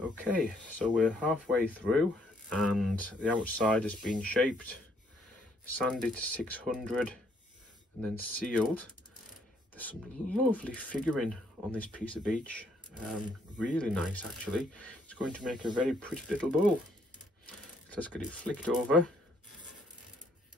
Okay, so we're halfway through and the outside has been shaped, sanded to 600 and then sealed. There's some lovely figuring on this piece of beech, um, really nice actually. It's going to make a very pretty little bowl. So let's get it flicked over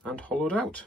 and hollowed out.